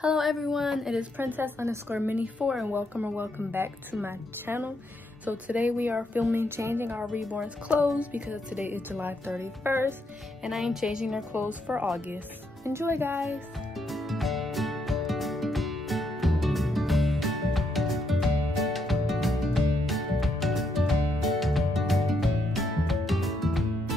Hello everyone, it is Princess underscore Minney 4 and welcome or welcome back to my channel. So today we are filming changing our reborn's clothes because today is July 31st and I am changing their clothes for August. Enjoy guys!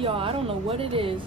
Y'all, I don't know what it is.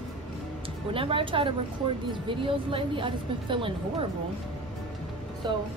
Whenever I try to record these videos lately, I just been feeling horrible. So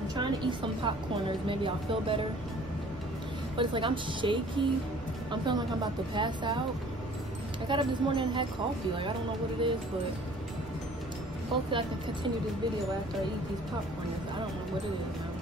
I'm trying to eat some popcorners. Maybe I'll feel better. But it's like I'm shaky. I'm feeling like I'm about to pass out. I got up this morning and had coffee. Like I don't know what it is, but hopefully I can continue this video after I eat these popcorners. I don't know what it is now.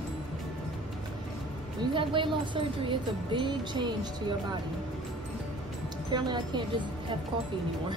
When you have weight loss surgery, it's a big change to your body. Apparently I can't just have coffee anymore.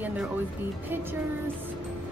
The there always be pictures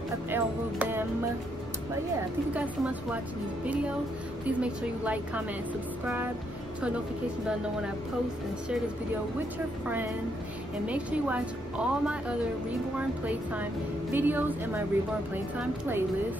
of all of them. But yeah thank you guys so much for watching these videos please make sure you like comment and subscribe. Turn notification bell know when i post and share this video with your friends. And make sure you watch all my other reborn playtime videos in my reborn playtime playlist.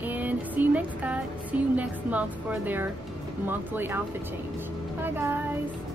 And see you next guys. See you next month for their monthly outfit change. Bye guys